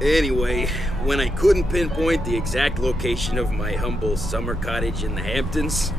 Anyway, when I couldn't pinpoint the exact location of my humble summer cottage in the Hamptons,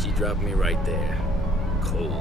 she dropped me right there. Cold.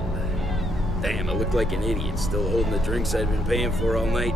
Damn, I look like an idiot still holding the drinks I'd been paying for all night.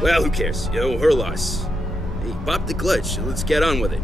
Well, who cares? You know, her loss. Hey, pop the clutch. Let's get on with it.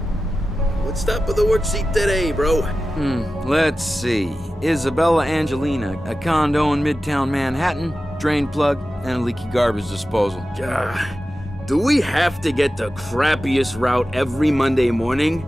What's up with the work worksheet today, bro? Hmm, let's see. Isabella Angelina, a condo in Midtown Manhattan, drain plug, and a leaky garbage disposal. Ah, do we have to get the crappiest route every Monday morning?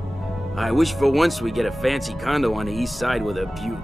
I wish for once we get a fancy condo on the east side with a view.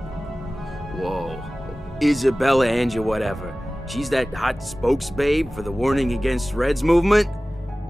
Whoa. Isabella Angel whatever. She's that hot spokesbabe for the Warning Against Reds movement?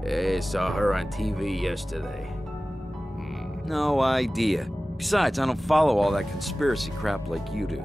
I saw her on TV yesterday. Hmm. No idea. Besides, I don't follow all that conspiracy crap like you do.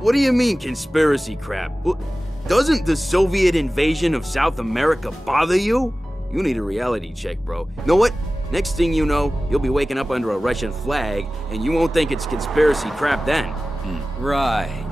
What do you mean, conspiracy crap? Well, Doesn't the Soviet invasion of South America bother you? You need a reality check, bro. Know what? Next thing you know, you'll be waking up under a Russian flag, and you won't think it's conspiracy crap then. Hmm. Right.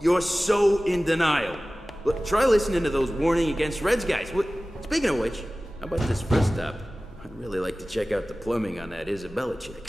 You're so in denial. Look, try listening to those warning against Reds guys. What, speaking of which, how about this first stop? I'd really like to check out the plumbing on that Isabella chick.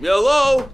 Hello?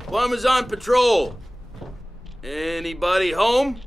Plumber's on patrol. Anybody home?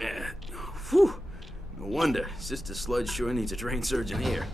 Eh, Whew. No wonder. Sister Sludge sure needs a trained surgeon here.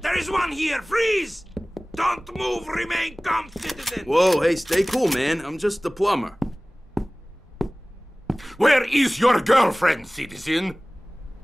There is one here! Freeze! Don't move, remain calm, citizen! Whoa, hey, stay cool, man. I'm just the plumber. Where is your girlfriend, citizen?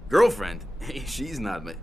Girlfriend? Hey, she's not my.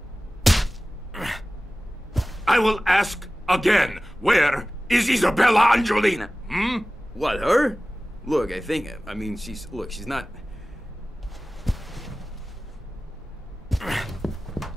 I will ask again. Where is Isabella Angelina? Hmm? What, her? Look, I think, I mean, she's, look, she's not.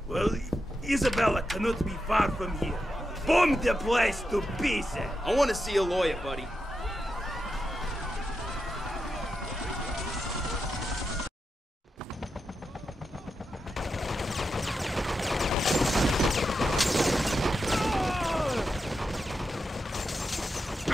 Well, Isabella cannot be far from here. Bomb the place to pieces. I want to see a lawyer, buddy.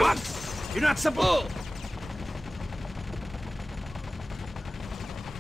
What? You're not supposed. Oh,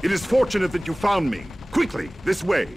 It is fortunate that you found me. Quickly, this way.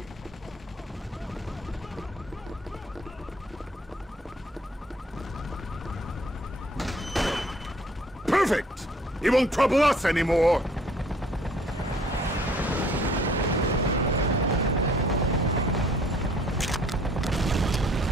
Perfect! He won't trouble us anymore.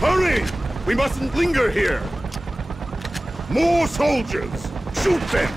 Hurry! We mustn't linger here. More soldiers! Shoot them!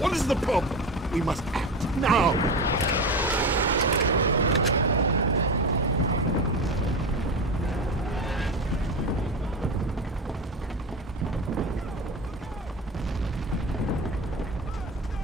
What is the problem? We must act now.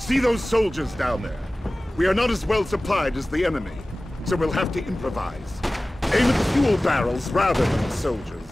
See those soldiers down there? We are not as well supplied as the enemy, so we'll have to improvise. Aim at the fuel barrels rather than the soldiers.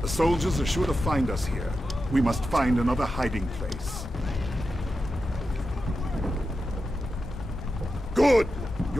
The soldiers are sure to find us here. We must find another hiding place.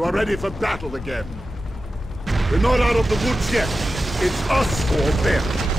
You are ready for battle again. We're not out of the woods yet. It's us or them.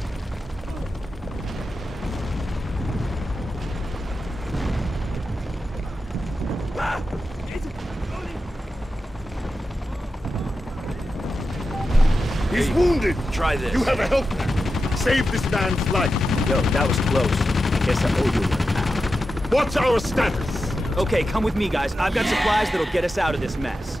He's wounded! Try this. You have a pack. Save this man's life. Yo, that was close. I guess I owe you one. What's our status? Okay, come with me, guys. I've got supplies that'll get us out of this mess.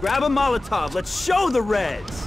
Grab a Molotov. Let's show the Reds.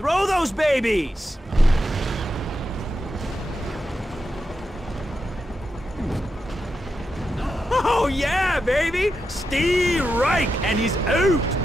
Throw those babies! Oh yeah, baby! Steve Reich, and he's out!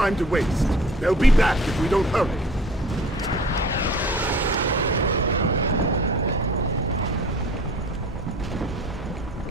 Time to waste. They'll be back if we don't hurry.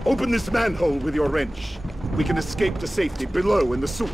Open this manhole with your wrench. We can escape to safety below in the sewer.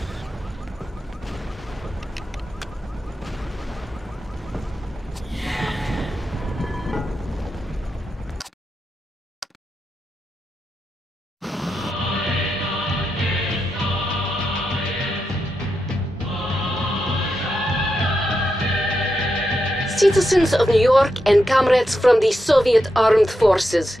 Citizens of New York and comrades from the Soviet Armed Forces,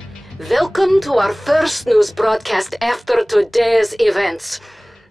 welcome to our first news broadcast after today's events.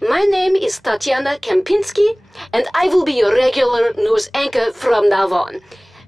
My name is Tatiana Kempinski, and I will be your regular news anchor from now on.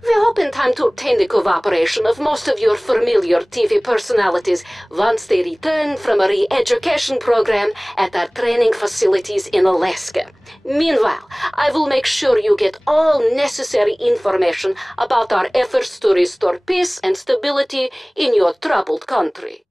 We hope in time to obtain the cooperation of most of your familiar TV personalities once they return from a re-education program at our training facilities in Alaska. Meanwhile, I will make sure you get all necessary information about our efforts to restore peace and stability in your troubled country.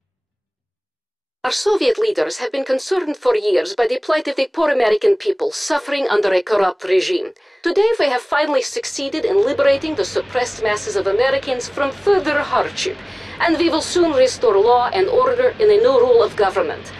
Our Soviet leaders have been concerned for years by the plight of the poor American people suffering under a corrupt regime. Today, we have finally succeeded in liberating the suppressed masses of Americans from further hardship, and we will soon restore law and order in a new rule of government.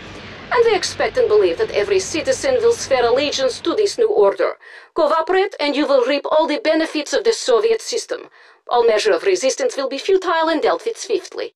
And we expect and believe that every citizen will swear allegiance to this new order. Cooperate, and you will reap all the benefits of the Soviet system. All measure of resistance will be futile and dealt with swiftly.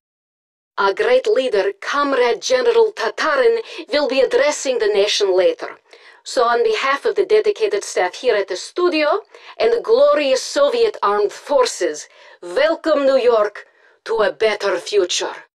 Our great leader, Comrade General Tatarin, will be addressing the nation later. So, on behalf of the dedicated staff here at the studio and the glorious Soviet armed forces, welcome New York to a better future.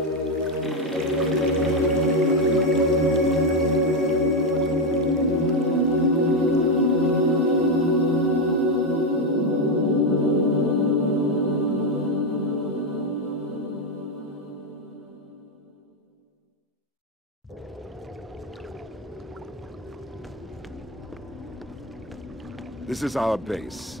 This is our base.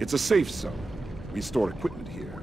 It's a safe zone. We store equipment here.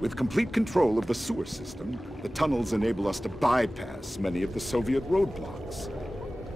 With complete control of the sewer system, the tunnels enable us to bypass many of the Soviet roadblocks.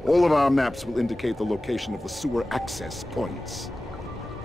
All of our maps will indicate the location of the sewer access points.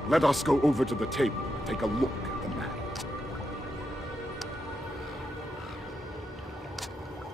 Let us go over to the table and take a look at the map.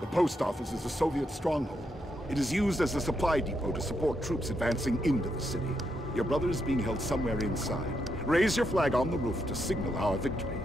The post office is a Soviet stronghold. It is used as a supply depot to support troops advancing into the city. Your brother is being held somewhere inside. Raise your flag on the roof to signal our victory.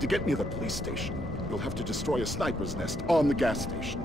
To get near the police station, you'll have to destroy a sniper's nest on the gas station.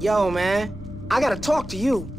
Yo, man, I gotta talk to you.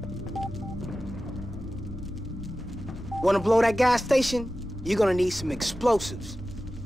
Wanna blow that gas station? You're gonna need some explosives.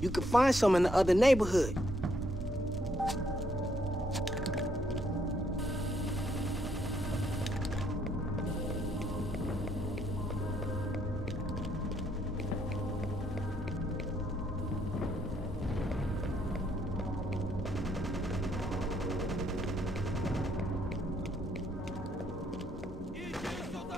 You can find some in the other neighborhood.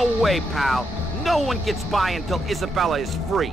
No way, pal. No one gets by until Isabella is free.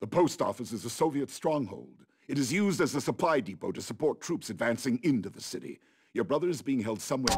The post office is a Soviet stronghold. It is used as a supply depot to support troops advancing into the city. Your brother is being held somewhere...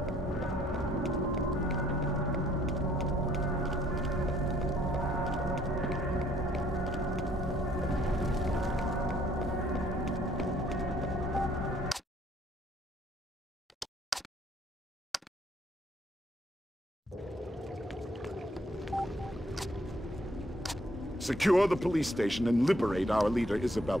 Secure the police station and liberate our leader, Isabella.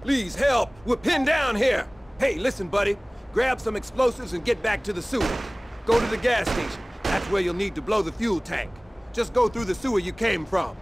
Please help! We're pinned down here! Hey, listen, buddy. Grab some explosives and get back to the sewer. Go to the gas station. That's where you'll need to blow the fuel tank. Just go through the sewer you came from.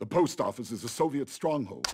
The post office is a Soviet stronghold.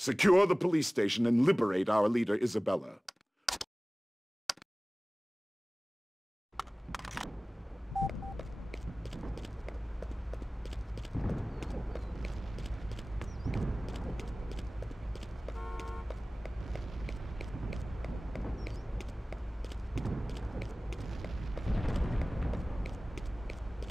Secure the police station and liberate our leader, Isabella.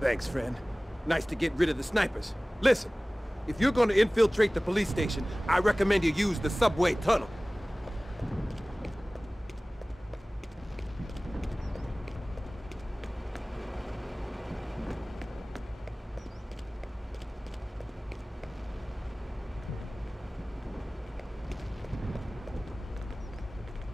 Thanks, friend. Nice to get rid of the snipers. Listen, if you're gonna infiltrate the police station, I recommend you use the subway tunnel.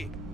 league.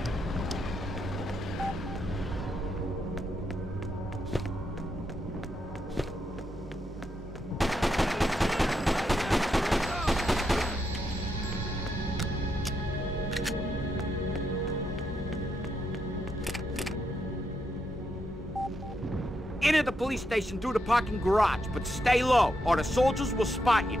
Enter the police station through the parking garage, but stay low, or the soldiers will spot you.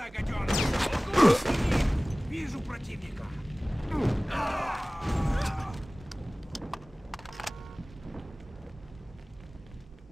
Сюда, гаденыш! Вижу противника!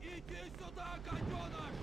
Иди сюда, гаденыш!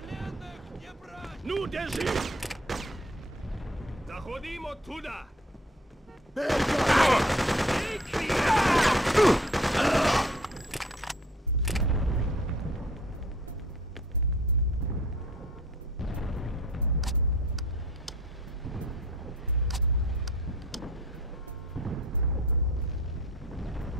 Пленных не брать! Ну, держись! Заходим оттуда!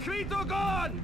Открыть огонь!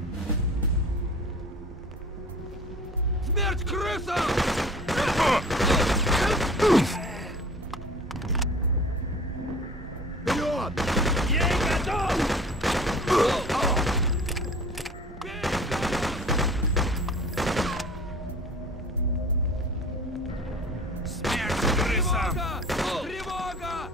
Смерть крысам!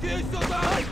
Que isso, soldado!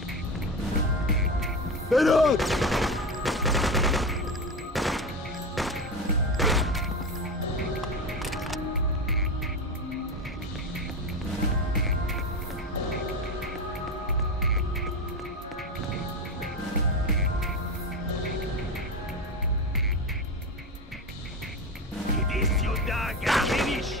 Берегись!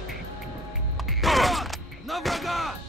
На врага!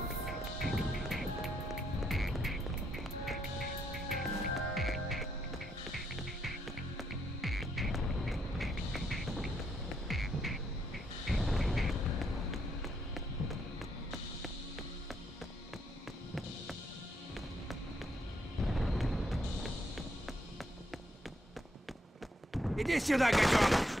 Иди сюда, гаденыш!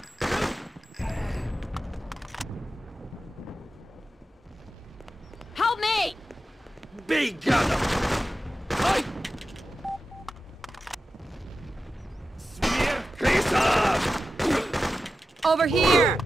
Help me! Бей, гадов! Ай! Смерть крысам! Over here!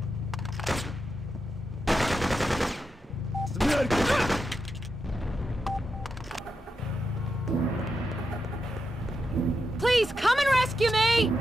Смерть! Please come and rescue me!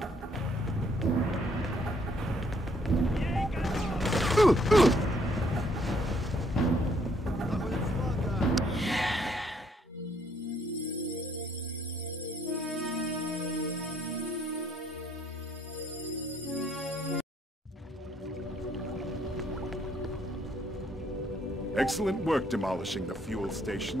Excellent work demolishing the fuel station.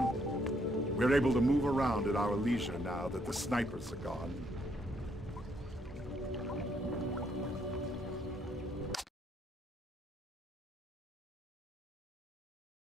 We're able to move around at our leisure now that the snipers are gone.